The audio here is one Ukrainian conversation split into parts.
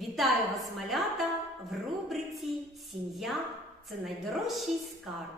Вітаю вас, малята, в рубриці Сім'я це найдорожчий скарб.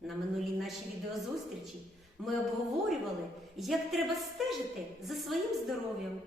На минулій нашій відеозустрічі ми обговорювали, як треба стежити за своїм здоров'ям.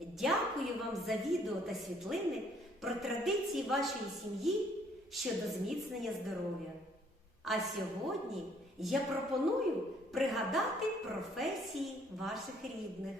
Дякую вам за відео та світлини про традиції вашої сім'ї щодо зміцнення здоров'я. А сьогодні я пропоную пригадати професії ваших рідних.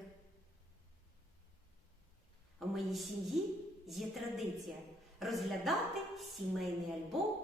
У моїй сім'ї є традиція розглядати сімейний альбом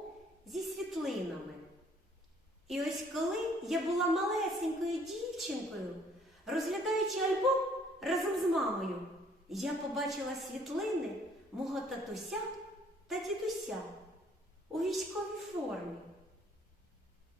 зі світлинами. І ось коли я була малесенькою дівчинкою, розглядаючи альбом разом з мамою, я побачила світлини мого татуся та дідуся у військовій формі.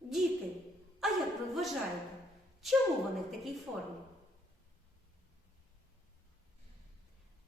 Діти, а як ви вважаєте, чому вони в такій формі?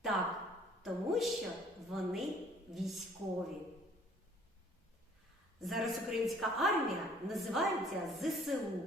Так, тому що вони військові. Зараз українська армія називається ЗСУ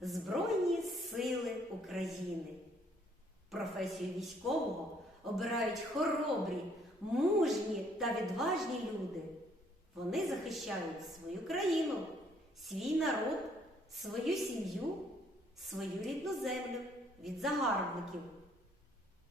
Збройні Сили України. Професію військового обирають хоробрі, мужні та відважні люди. Вони захищають свою країну, свій народ, свою сім'ю, свою рідну землю від загарбників.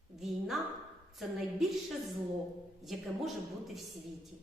Війна це найбільше зло, яке може бути в світі.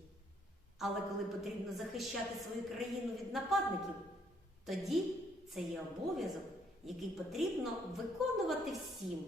Але коли потрібно захищати свою країну від нападників, тоді це є обов'язок, який потрібно виконувати всім.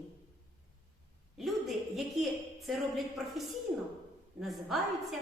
Люди, які це роблять професійно, називаються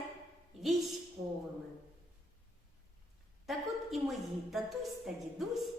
військовими. Так от і мої татусь та дідусь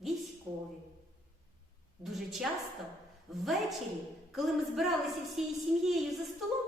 військові. Дуже часто ввечері, коли ми збиралися всією сім'єю за столом,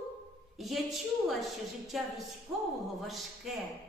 я чула, що життя військового важке.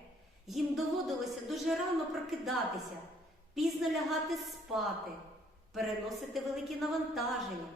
Їм доводилося дуже рано прокидатися, пізно лягати спати, переносити великі навантаження.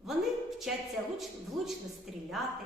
Вони вчаться влучно стріляти,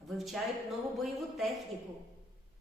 вивчають нову бойову техніку,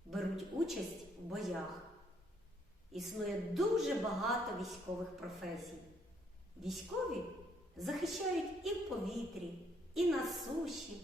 беруть участь у боях. Існує дуже багато військових професій. Військові захищають і в повітрі, і на суші,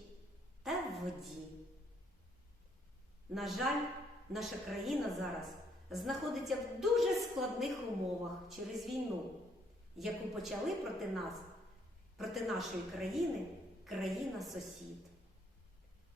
та в воді. На жаль, наша країна зараз знаходиться в дуже складних умовах через війну, яку почали проти нас, проти нашої країни країна-сусід.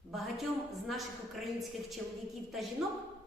Багатьом з наших українських чоловіків та жінок,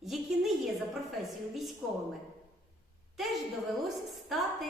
які не є за професією військовими, теж довелося стати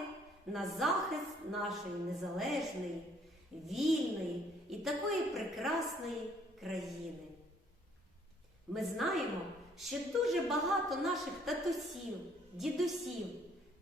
на захист нашої незалежної, вільної і такої прекрасної країни. Ми знаємо, що дуже багато наших татусів, дідусів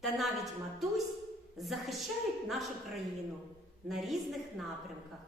та навіть матусь захищають нашу країну на різних напрямках.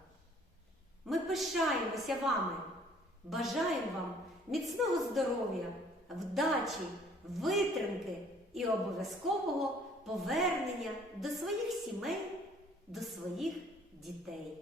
Ми пишаємося вами, бажаємо вам міцного здоров'я, вдачі, витримки і обов'язкового повернення до своїх сімей, до своїх дітей.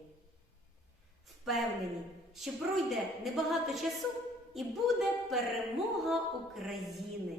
Впевнені, що пройде небагато часу і буде перемога України.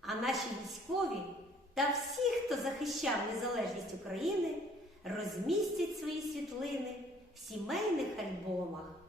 А наші військові та всі, хто захищав незалежність України, розмістять свої світлини в сімейних альбомах.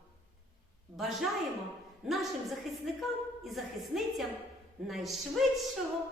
Бажаємо нашим захисникам і захисницям найшвидшого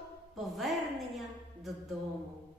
додому.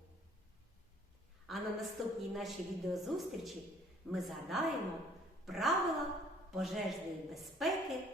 А на наступній нашій відеозустрічі ми згадаємо правила пожежної безпеки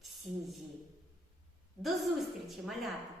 в сім'ї. До зустрічі, малята!